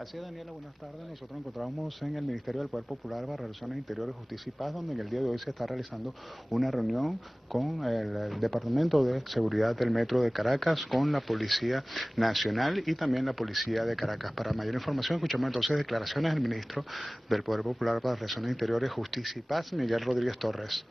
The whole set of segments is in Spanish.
Así es, Daniela, buenas tardes. Nosotros nos encontramos en el Ministerio del Poder Popular para Relaciones Interiores, Justicia y Paz, donde en el día de hoy se está realizando una reunión con el, Departamento de Seguridad del Metro de Caracas, con la Policía Nacional y también la Policía de Caracas. Para mayor información, escuchamos entonces declaraciones del Ministro del Poder Popular para Relaciones Interiores, Justicia y Paz, Miguel Rodríguez Torres.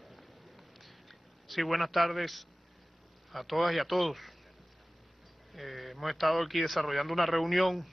Sí, buenas tardes a todas y a todos. Eh, hemos estado aquí desarrollando una reunión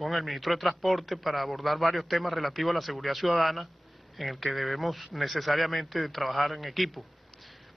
con el ministro de Transporte para abordar varios temas relativos a la seguridad ciudadana en el que debemos necesariamente trabajar en equipo.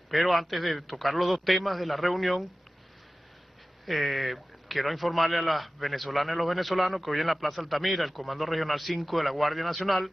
Pero antes de tocar los dos temas de la reunión, eh, quiero informarle a las venezolanas y los venezolanos que hoy en la Plaza Altamira, el Comando Regional 5 de la Guardia Nacional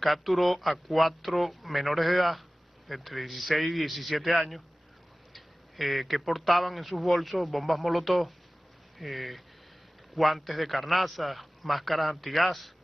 capturó a cuatro menores de edad, entre 16 y 17 años, eh, que portaban en sus bolsos bombas molotov, eh, guantes de carnaza, máscaras antigás,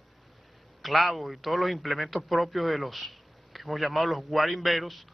clavos y todos los implementos propios de los que hemos llamado los guarimberos,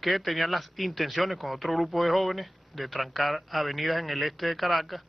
que tenían las intenciones con otro grupo de jóvenes de trancar avenidas en el este de Caracas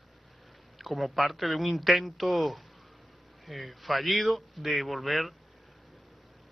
como parte de un intento eh, fallido de volver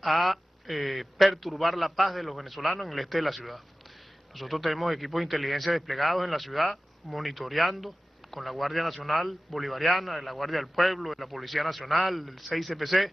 a eh, perturbar la paz de los venezolanos en el este de la ciudad. Nosotros tenemos equipos de inteligencia desplegados en la ciudad, monitoreando con la Guardia Nacional Bolivariana, de la Guardia del Pueblo, de la Policía Nacional, del 6CPC,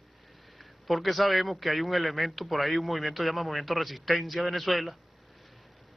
porque sabemos que hay un elemento por ahí, un movimiento llamado Movimiento Resistencia Venezuela,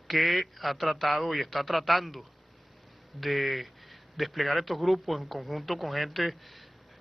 que ha tratado y está tratando de desplegar estos grupos en conjunto con gente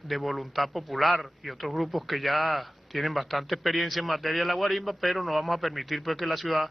de voluntad popular y otros grupos que ya tienen bastante experiencia en materia de la guarimba, pero no vamos a permitir pues, que la ciudad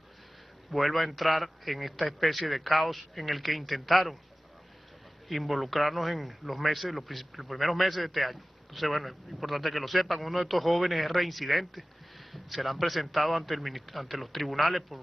vuelva a entrar en esta especie de caos en el que intentaron involucrarnos en los meses, los, primeros meses de este año. Entonces, bueno, es importante que lo sepan, uno de estos jóvenes es reincidente, serán presentados ante, el, ante los tribunales por,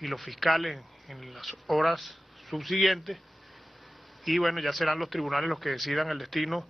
y los fiscales en las horas subsiguientes y bueno, ya serán los tribunales los que decidan el destino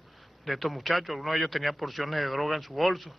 de estos muchachos. Algunos de ellos tenía porciones de droga en su bolso.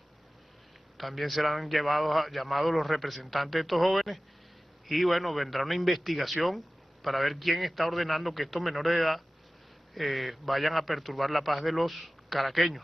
También serán llevados llamados los representantes de estos jóvenes y bueno, vendrá una investigación para ver quién está ordenando que estos menores de edad eh, vayan a perturbar la paz de los caraqueños.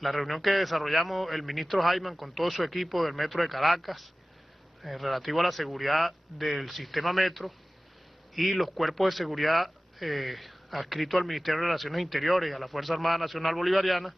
La reunión que desarrollamos el ministro Jaiman con todo su equipo del Metro de Caracas, eh, relativo a la seguridad del sistema metro y los cuerpos de seguridad eh, adscritos al Ministerio de Relaciones Interiores y a la Fuerza Armada Nacional Bolivariana,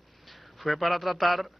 fue para tratar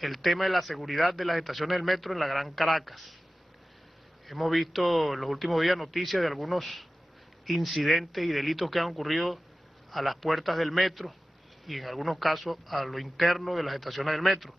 el tema de la seguridad de las estaciones del metro en la Gran Caracas. Hemos visto en los últimos días noticias de algunos incidentes y delitos que han ocurrido a las puertas del metro y en algunos casos a lo interno de las estaciones del metro.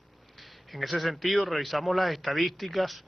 En ese sentido, revisamos las estadísticas,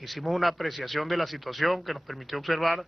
hicimos una apreciación de la situación que nos permitió observar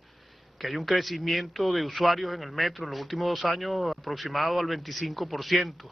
que hay un crecimiento de usuarios en el metro en los últimos dos años aproximado al 25%.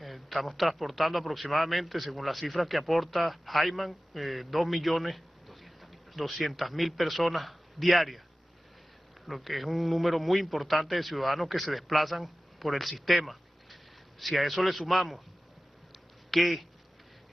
Eh, estamos transportando aproximadamente, según las cifras que aporta Jaiman, eh, 2 millones 200 mil personas diarias lo que es un número muy importante de ciudadanos que se desplazan por el sistema. Si a eso le sumamos que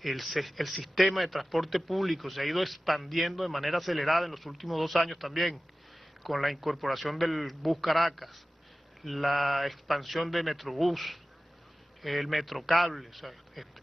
el, el, sistema de transporte público se ha ido expandiendo de manera acelerada en los últimos dos años también, con la incorporación del bus Caracas, la expansión de Metrobús, el Metrocable,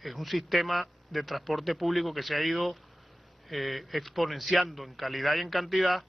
es, un sistema de transporte público que se ha ido eh, exponenciando en calidad y en cantidad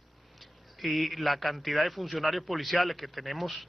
y la cantidad de funcionarios policiales que tenemos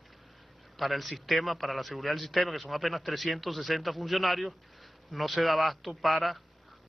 para el sistema, para la seguridad del sistema, que son apenas 360 funcionarios, no se da abasto para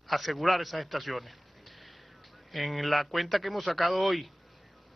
asegurar esas estaciones. En la cuenta que hemos sacado hoy,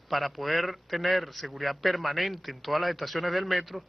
para poder tener seguridad permanente en todas las estaciones del metro,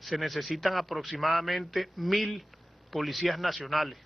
se necesitan aproximadamente mil policías nacionales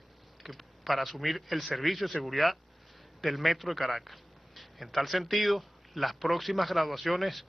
para asumir el servicio de seguridad del metro de Caracas. En tal sentido, las próximas graduaciones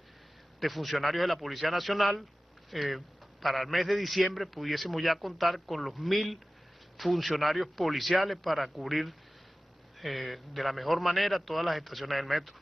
de funcionarios de la Policía Nacional, eh, para el mes de diciembre pudiésemos ya contar con los mil funcionarios policiales para cubrir eh, de la mejor manera todas las estaciones del metro.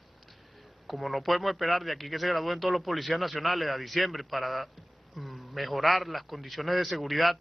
Como no podemos esperar de aquí que se gradúen todos los policías nacionales a diciembre para mm, mejorar las condiciones de seguridad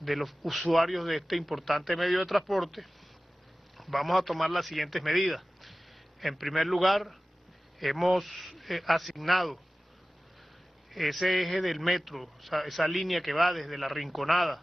de los usuarios de este importante medio de transporte, vamos a tomar las siguientes medidas. En primer lugar, hemos eh, asignado ese eje del metro, esa línea que va desde la Rinconada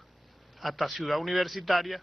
hasta Ciudad Universitaria,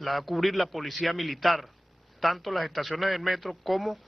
la va a cubrir la policía militar, tanto las estaciones del metro como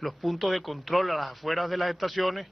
los puntos de control a las afueras de las estaciones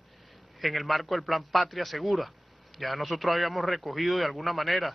en el marco del plan Patria Segura. Ya nosotros habíamos recogido de alguna manera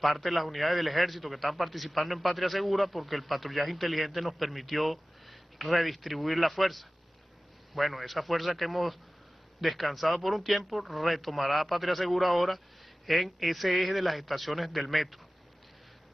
parte de las unidades del ejército que están participando en Patria Segura porque el patrullaje inteligente nos permitió redistribuir la fuerza. Bueno, esa fuerza que hemos descansado por un tiempo retomará Patria Segura ahora en ese eje de las estaciones del metro.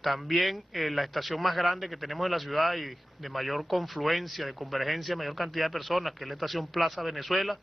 También eh, la estación más grande que tenemos en la ciudad y de mayor confluencia, de convergencia, mayor cantidad de personas, que es la estación Plaza Venezuela,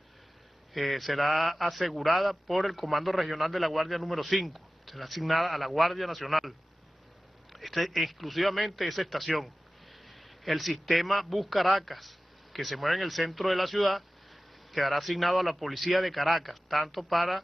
eh, será asegurada por el Comando Regional de la Guardia número 5, será asignada a la Guardia Nacional, este, exclusivamente esa estación. El sistema Bus Caracas, que se mueve en el centro de la ciudad, quedará asignado a la Policía de Caracas, tanto para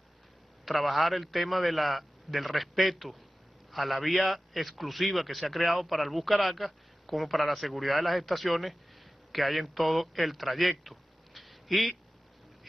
trabajar el tema de la, del respeto a la vía exclusiva que se ha creado para el Bus Caracas, como para la seguridad de las estaciones que hay en todo el trayecto. Y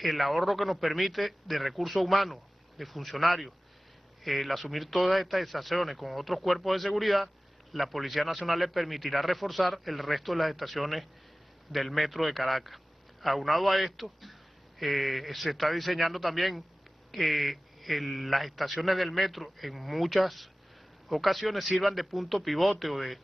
el ahorro que nos permite de recursos humanos, de funcionarios, el asumir todas estas estaciones con otros cuerpos de seguridad, la Policía Nacional le permitirá reforzar el resto de las estaciones del metro de Caracas. Aunado a esto, eh, se está diseñando también que las estaciones del metro en muchas ocasiones sirvan de punto pivote o de,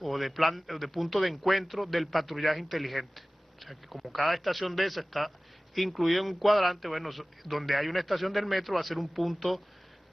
o de, plan, de punto de encuentro del patrullaje inteligente. O sea que como cada estación de esa está incluida en un cuadrante, bueno, donde hay una estación del metro va a ser un punto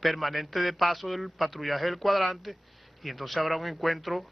permanente de paso del patrullaje del cuadrante y entonces habrá un encuentro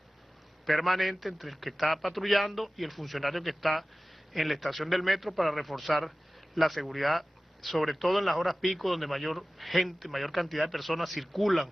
permanente entre el que está patrullando y el funcionario que está en la estación del metro para reforzar la seguridad, sobre todo en las horas pico donde mayor gente, mayor cantidad de personas circulan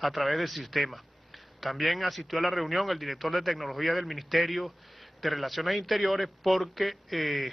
a través del sistema. También asistió a la reunión el director de tecnología del Ministerio de Relaciones Interiores porque eh,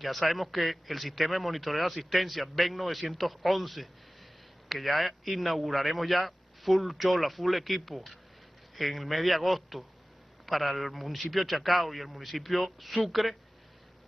ya sabemos que el sistema de monitoreo de asistencia BEN 911, que ya inauguraremos ya full chola, full equipo en el mes de agosto para el municipio Chacao y el municipio Sucre,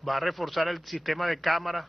va a reforzar el sistema de cámaras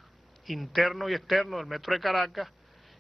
interno y externo del metro de Caracas,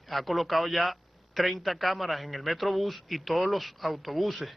ha colocado ya 30 cámaras en el Metrobús y todos los autobuses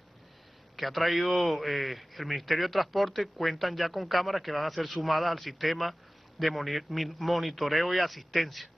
que ha traído eh, el Ministerio de Transporte cuentan ya con cámaras que van a ser sumadas al sistema de monitoreo y asistencia.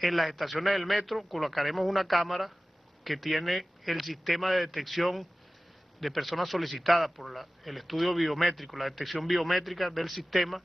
En las estaciones del metro colocaremos una cámara que tiene el sistema de detección de personas solicitadas por el estudio biométrico, la detección biométrica del sistema,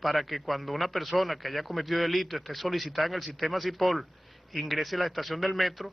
para que cuando una persona que haya cometido delito esté solicitada en el sistema CIPOL, ingrese a la estación del metro,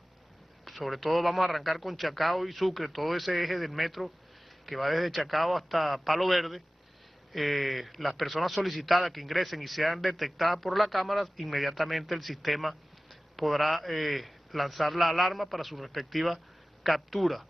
sobre todo vamos a arrancar con Chacao y Sucre, todo ese eje del metro que va desde Chacao hasta Palo Verde, eh, las personas solicitadas que ingresen y sean detectadas por la cámara, inmediatamente el sistema podrá eh, lanzar la alarma para su respectiva captura.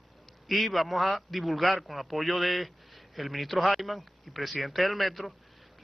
Y vamos a divulgar con apoyo de el ministro Jaiman y presidente del metro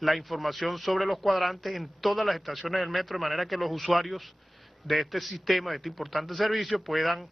la información sobre los cuadrantes en todas las estaciones del metro, de manera que los usuarios de este sistema, de este importante servicio, puedan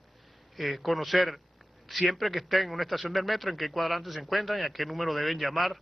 eh, conocer siempre que estén en una estación del metro en qué cuadrante se encuentran y a qué número deben llamar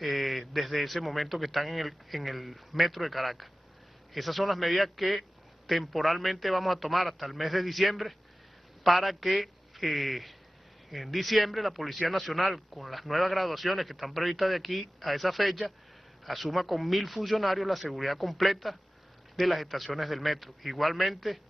eh, desde ese momento que están en el, en el metro de Caracas. Esas son las medidas que temporalmente vamos a tomar hasta el mes de diciembre para que eh, en diciembre la Policía Nacional, con las nuevas graduaciones que están previstas de aquí a esa fecha, asuma con mil funcionarios la seguridad completa de las estaciones del metro. Igualmente,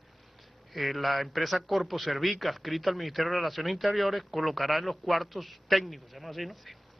eh, la empresa Corpo Servica, adscrita al Ministerio de Relaciones Interiores, colocará en los cuartos técnicos, ¿se llama así, no?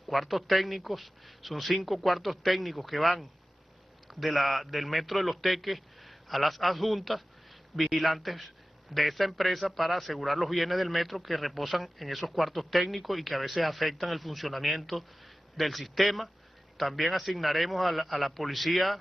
Cuartos técnicos, son cinco cuartos técnicos que van de la, del metro de los teques a las adjuntas, vigilantes de esa empresa para asegurar los bienes del metro que reposan en esos cuartos técnicos y que a veces afectan el funcionamiento del sistema. También asignaremos a la, policía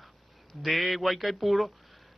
de Guaycaipuro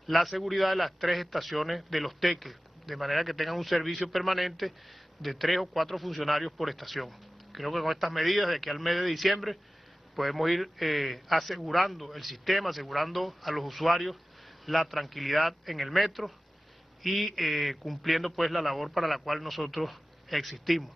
la seguridad de las tres estaciones de los teques, de manera que tengan un servicio permanente de tres o cuatro funcionarios por estación. Creo que con estas medidas de aquí al mes de diciembre podemos ir eh, asegurando el sistema, asegurando a los usuarios la tranquilidad en el metro y eh, cumpliendo pues la labor para la cual nosotros existimos.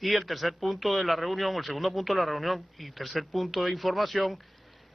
Y el tercer punto de la reunión, el segundo punto de la reunión y tercer punto de información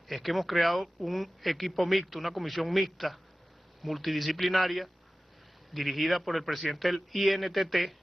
es que hemos creado un equipo mixto, una comisión mixta multidisciplinaria dirigida por el presidente del INTT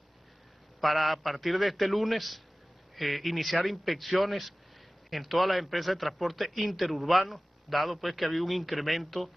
para a partir de este lunes eh, iniciar inspecciones en todas las empresas de transporte interurbano, dado pues que ha habido un incremento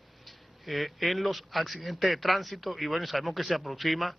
eh, en los accidentes de tránsito y bueno, sabemos que se aproxima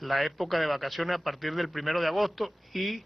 la época de vacaciones a partir del primero de agosto y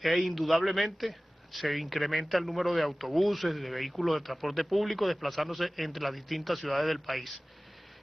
e indudablemente se incrementa el número de autobuses, de vehículos de transporte público desplazándose entre las distintas ciudades del país.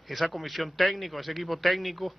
Esa comisión técnica, ese equipo técnico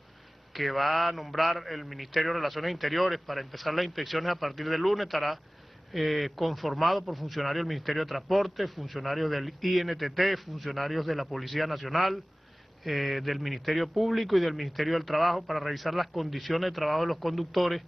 que va a nombrar el Ministerio de Relaciones Interiores para empezar las inspecciones a partir del lunes estará eh, conformado por funcionarios del Ministerio de Transporte, funcionarios del INTT, funcionarios de la Policía Nacional, eh, del Ministerio Público y del Ministerio del Trabajo para revisar las condiciones de trabajo de los conductores,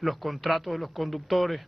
los contratos de los conductores,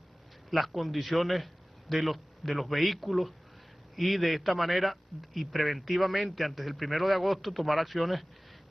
las condiciones de los, de los vehículos y de esta manera y preventivamente antes del primero de agosto tomar acciones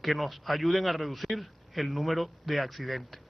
que nos ayuden a reducir el número de accidentes.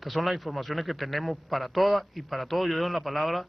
Estas son las informaciones que tenemos para todas y para todo. Yo doy la palabra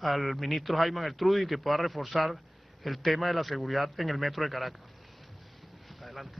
al ministro Jaime Eltrudi que pueda reforzar el tema de la seguridad en el metro de Caracas. Adelante.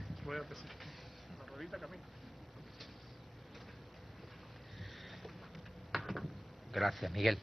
Gracias, Miguel.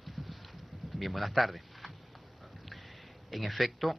Bien, buenas tardes. En efecto,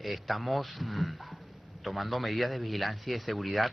estamos mm, tomando medidas de vigilancia y de seguridad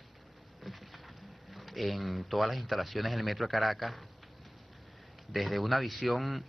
en todas las instalaciones del Metro de Caracas desde una visión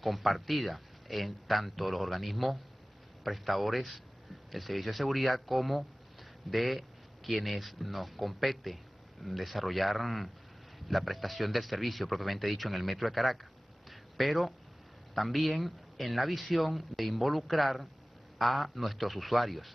compartida en tanto los organismos prestadores del servicio de seguridad como de quienes nos compete desarrollar la prestación del servicio propiamente dicho en el Metro de Caracas, pero también en la visión de involucrar a nuestros usuarios,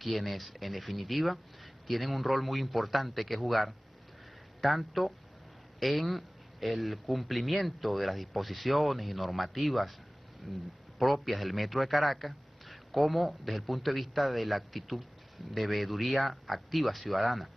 quienes en definitiva tienen un rol muy importante que jugar, tanto en el cumplimiento de las disposiciones y normativas mm, propias del Metro de Caracas, como desde el punto de vista de la actitud de veeduría activa ciudadana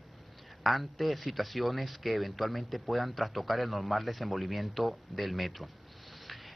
ante situaciones que eventualmente puedan trastocar el normal desenvolvimiento del metro.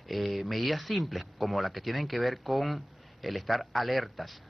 Eh, medidas simples como las que tienen que ver con el estar alertas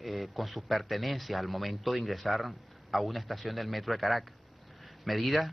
eh, con sus pertenencias al momento de ingresar a una estación del metro de Caracas. Medidas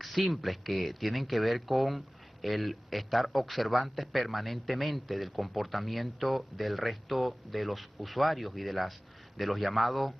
simples que tienen que ver con el estar observantes permanentemente del comportamiento del resto de los usuarios y de, las, de los llamados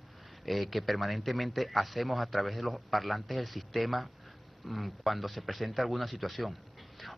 eh, que permanentemente hacemos a través de los parlantes del sistema mm, cuando se presenta alguna situación.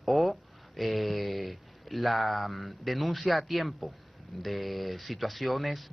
O eh, la mm, denuncia a tiempo de situaciones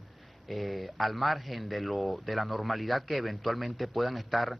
eh, al margen de, lo, de la normalidad que eventualmente puedan estar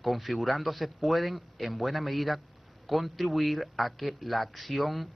configurándose, pueden en buena medida contribuir a que la acción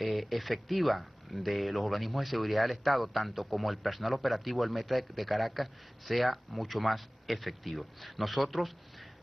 eh, efectiva de los organismos de seguridad del Estado, tanto como el personal operativo del Metro de Caracas, sea mucho más efectivo. Nosotros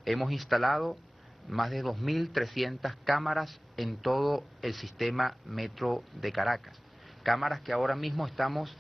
hemos instalado más de 2.300 cámaras en todo el sistema Metro de Caracas. Cámaras que ahora mismo estamos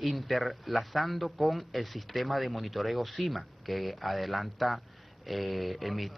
interlazando con el sistema de monitoreo CIMA que adelanta eh, el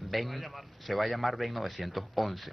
ben, se va a llamar BEN 911.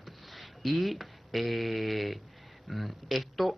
Y eh, esto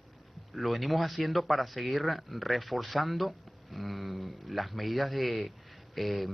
lo venimos haciendo para seguir reforzando mm, las medidas de eh,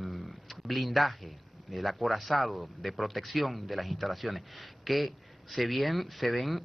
blindaje, del acorazado, de protección de las instalaciones, que se, bien, se ven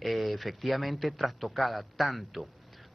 eh, efectivamente trastocada tanto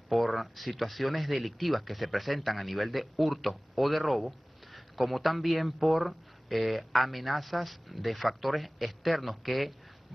por situaciones delictivas que se presentan a nivel de hurto o de robo, como también por eh, amenazas de factores externos que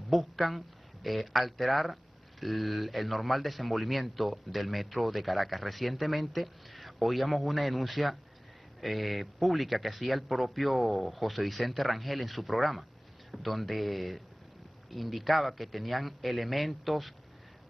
buscan eh, alterar el, normal desenvolvimiento del metro de Caracas. Recientemente oíamos una denuncia pública que hacía el propio José Vicente Rangel en su programa, donde indicaba que tenían elementos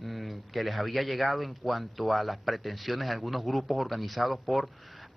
mm, que les había llegado en cuanto a las pretensiones de algunos grupos organizados por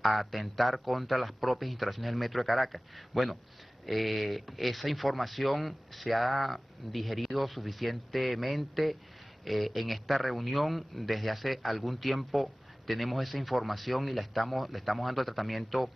atentar contra las propias instalaciones del Metro de Caracas. Bueno, eh, esa información se ha digerido suficientemente eh, en esta reunión. Desde hace algún tiempo tenemos esa información y la estamos, le estamos dando el tratamiento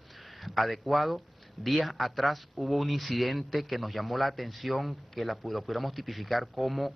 adecuado. Días atrás hubo un incidente que nos llamó la atención, que la, lo pudiéramos tipificar como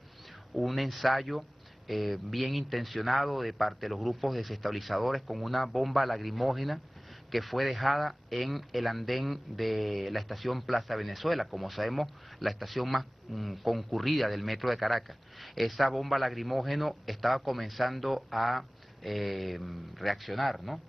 un ensayo eh, bien intencionado de parte de los grupos desestabilizadores con una bomba lacrimógena que fue dejada en el andén de la estación Plaza Venezuela, como sabemos, la estación más mm, concurrida del metro de Caracas. Esa bomba lacrimógeno estaba comenzando a eh, reaccionar, ¿no?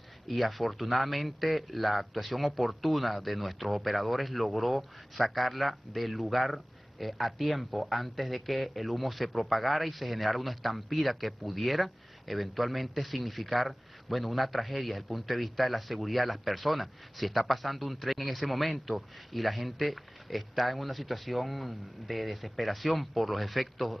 Y afortunadamente la actuación oportuna de nuestros operadores logró sacarla del lugar eh, a tiempo antes de que el humo se propagara y se generara una estampida que pudiera eventualmente significar bueno, una tragedia desde el punto de vista de la seguridad de las personas. Si está pasando un tren en ese momento y la gente está en una situación de desesperación por los efectos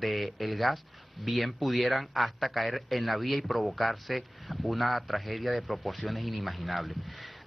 del gas, bien pudieran hasta caer en la vía y provocarse una tragedia de proporciones inimaginables.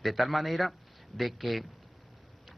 De tal manera de que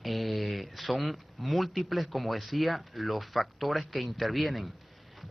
eh, son múltiples, como decía, los factores que intervienen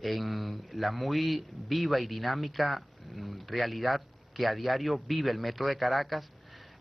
en la muy viva y dinámica mm, realidad que a diario vive el metro de Caracas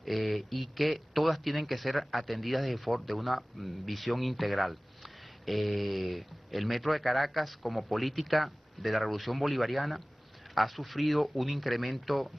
eh, y que todas tienen que ser atendidas de, una mm, visión integral. Eh, el metro de Caracas, como política de la revolución bolivariana, ha sufrido un incremento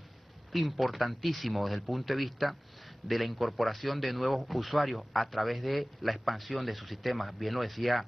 importantísimo desde el punto de vista de la incorporación de nuevos usuarios a través de la expansión de sus sistemas. Bien lo decía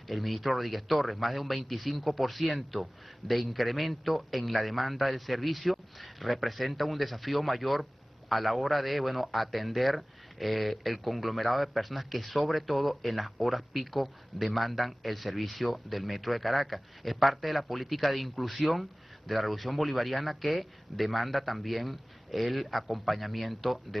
el ministro Rodríguez Torres, más de un 25% de incremento en la demanda del servicio representa un desafío mayor a la hora de bueno atender eh, el conglomerado de personas que sobre todo en las horas pico demandan el servicio del metro de Caracas. Es parte de la política de inclusión de la revolución bolivariana que demanda también el acompañamiento de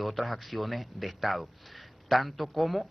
otras acciones de Estado, tanto como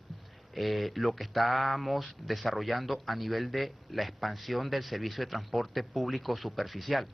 eh, lo que estamos desarrollando a nivel de la expansión del servicio de transporte público superficial.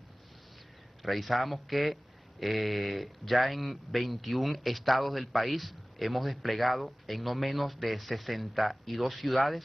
Revisábamos que eh, ya en 21 estados del país hemos desplegado en no menos de 62 ciudades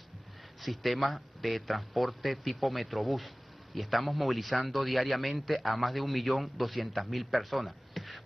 sistemas de transporte tipo Metrobús y estamos movilizando diariamente a más de 1.200.000 personas.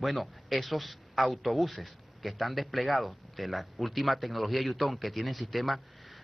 Bueno, esos autobuses que están desplegados de la última tecnología Yutón, que tienen sistema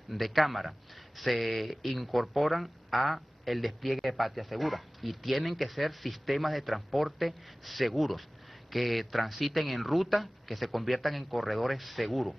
de cámara, se incorporan a el despliegue de Patria Segura y tienen que ser sistemas de transporte seguros, que transiten en ruta, que se conviertan en corredores seguros.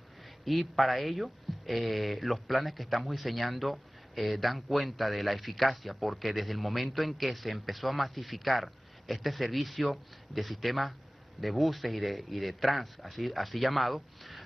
Y para ello, eh, los planes que estamos diseñando eh, dan cuenta de la eficacia, porque desde el momento en que se empezó a masificar este servicio de sistemas de buses y de, y de trans, así, así llamado,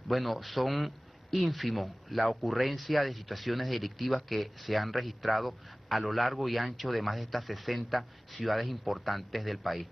bueno, son ínfimo la ocurrencia de situaciones delictivas que se han registrado a lo largo y ancho de más de estas 60 ciudades importantes del país.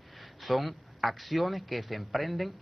Son acciones que se emprenden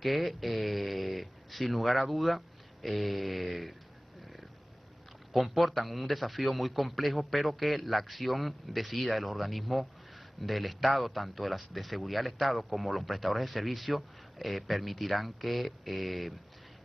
que, eh, sin lugar a duda, eh, comportan un desafío muy complejo, pero que la acción decidida de los organismos del Estado, tanto de, seguridad del Estado como los prestadores de servicio, eh, permitirán que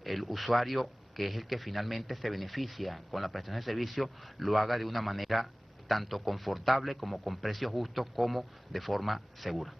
el usuario, que es el que finalmente se beneficia con la prestación de servicio, lo haga de una manera tanto confortable como con precios justos como de forma segura.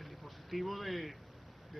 El dispositivo de,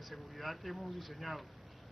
seguridad que hemos diseñado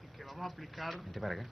y que vamos a aplicar... ¿Para qué?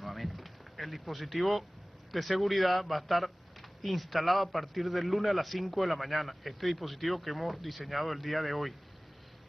Nuevamente. El dispositivo de seguridad va a estar instalado a partir del lunes a las 5 de la mañana. Este dispositivo que hemos diseñado el día de hoy.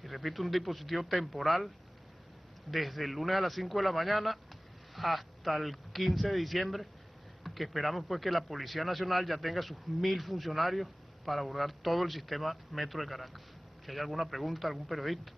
Y repito, un dispositivo temporal desde el lunes a las 5 de la mañana hasta el 15 de diciembre, que esperamos pues que la Policía Nacional ya tenga sus mil funcionarios para abordar todo el sistema metro de Caracas. Si hay alguna pregunta, algún periodista.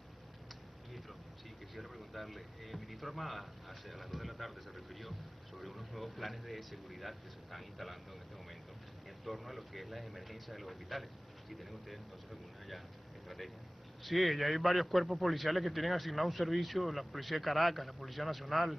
Ministro, sí, quisiera preguntarle, eh, ministro Armada hace a las 2 de la tarde se refirió sobre unos nuevos planes de seguridad que se están instalando en este momento en torno a lo que es la emergencia de los hospitales. Si tienen ustedes entonces alguna ya estrategia. Sí, ya hay varios cuerpos policiales que tienen asignado un servicio, la Policía de Caracas, la Policía Nacional,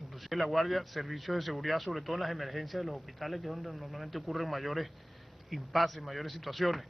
inclusive la Guardia, servicios de seguridad, sobre todo en las emergencias de los hospitales, que es donde normalmente ocurren mayores impases, mayores situaciones.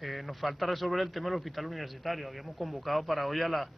Eh, nos falta resolver el tema del hospital universitario. Habíamos convocado para hoy a la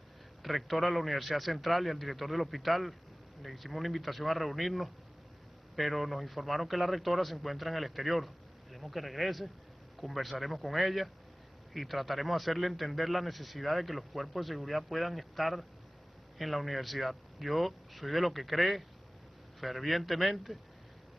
rectora de la Universidad Central y al director del hospital. Le hicimos una invitación a reunirnos, pero nos informaron que la rectora se encuentra en el exterior. Queremos que regrese, conversaremos con ella y trataremos de hacerle entender la necesidad de que los cuerpos de seguridad puedan estar en la universidad. Yo soy de lo que cree fervientemente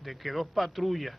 de que dos patrullas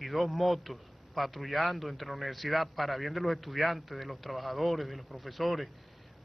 y dos motos patrullando entre la universidad para bien de los estudiantes, de los trabajadores, de los profesores,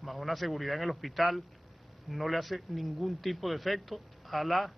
más una seguridad en el hospital, no le hace ningún tipo de efecto a la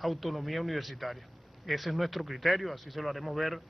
autonomía universitaria. Ese es nuestro criterio, así se lo haremos ver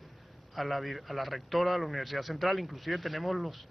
a la, rectora de la Universidad Central, inclusive tenemos los,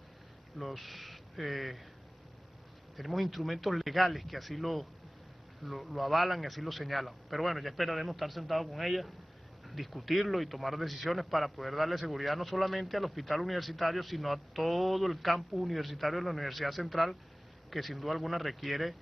los eh, tenemos instrumentos legales que así lo, avalan y así lo señalan. Pero bueno, ya esperaremos estar sentados con ella, discutirlo y tomar decisiones para poder darle seguridad no solamente al hospital universitario, sino a todo el campus universitario de la Universidad Central, que sin duda alguna requiere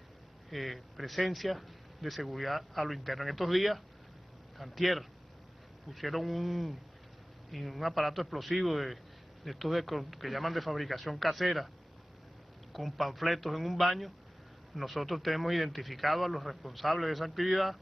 eh, presencia de seguridad a lo interno. En estos días, antier, pusieron un un aparato explosivo de, estos que llaman de fabricación casera, con panfletos en un baño, nosotros tenemos identificado a los responsables de esa actividad,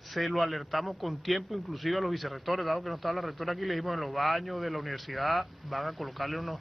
se lo alertamos con tiempo, inclusive a los vicerrectores, dado que no estaba la rectora aquí, le dijimos en los baños de la universidad van a colocarle unos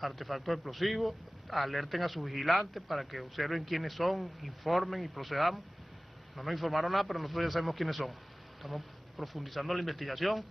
artefactos explosivos, alerten a sus vigilantes para que observen quiénes son, informen y procedamos. No nos informaron nada, pero nosotros ya sabemos quiénes son. Estamos profundizando la investigación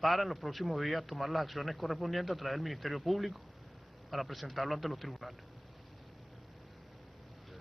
para en los próximos días tomar las acciones correspondientes a través del Ministerio Público para presentarlo ante los tribunales.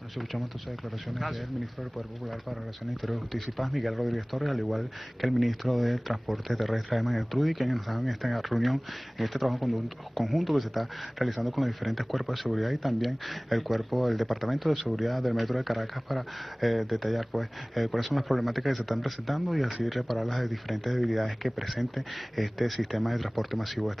Nos escuchamos entonces declaraciones Gracias. del ministro del Poder Popular para Relaciones Interiores, Justicia y Paz, Miguel Rodríguez Torres, al igual que el ministro de Transporte Terrestre, Emmanuel Trudy, quienes nos dan en esta reunión, en este trabajo conjunto que se está realizando con los diferentes cuerpos de seguridad y también el cuerpo del Departamento de Seguridad del Metro de Caracas para eh, detallar pues eh, cuáles son las problemáticas que se están presentando y así reparar las diferentes debilidades que presente este sistema de transporte masivo. Esta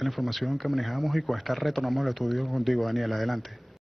es la información que manejamos y con esta retornamos al estudio contigo, Daniel. Adelante.